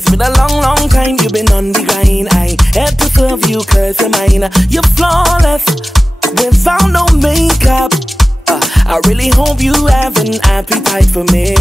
been a long, long time you've been on the grind. I had to serve you cause you're mine. You're flawless without no makeup. Uh, I really hope you have an appetite for me.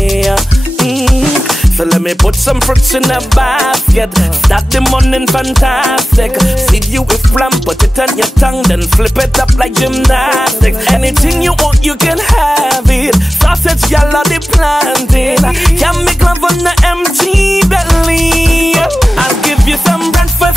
Mm. So let me put some fruits in a basket. Start the morning fantastic. Seed you with flam, put it on your tongue, then flip it up like gymnastics. Anything you want, you can have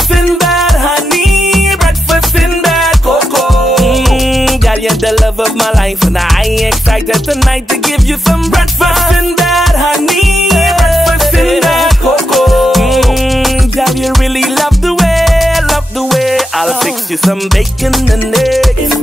breakfast in bed, honey. Breakfast in bed, cocoa. Mm, girl, you're the love of my life, and I excited tonight to give you some breakfast in bed, honey. Breakfast in bed, cocoa. Mm, girl, you really love the way, love the way. I'll fix you some bacon and eggs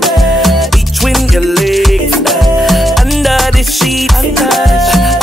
between your legs, under the sheets.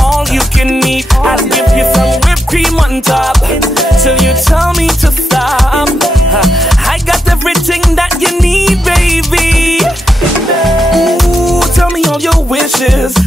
All you can eat. I'll give you some whipped cream on top till you tell me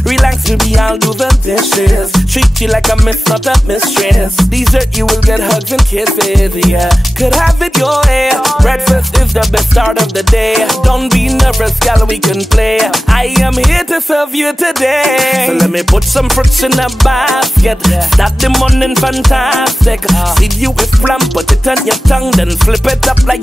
Relax, baby, I'll do the dishes. Treat you like a miss, not a mistress. Dessert, you will get hugs and kisses, yeah. Could have it your way. Breakfast is the best start of the day. Don't be nervous, gal, we can play. I am here to serve you today. So let me put some fruits in a basket. Start the morning fantastic. Ah. Seed you with flam, put it on your tongue, then flip it up like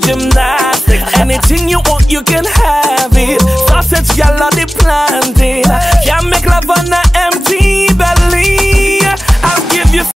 gymnastics. Anything you want, you can have it. Sausage, yellow, the planting.